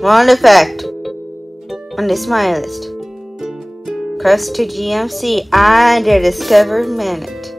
One effect on the smilest. list. Crest to GMC and the Discover Minute.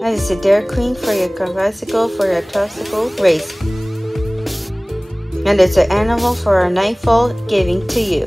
That is a dare Queen for your bicycle for your tricycle race. And it's an animal for a nightfall giving to you.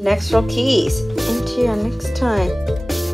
Next roll keys into your next time.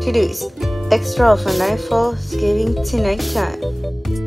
To do's. Extra for nightfall giving to nighttime.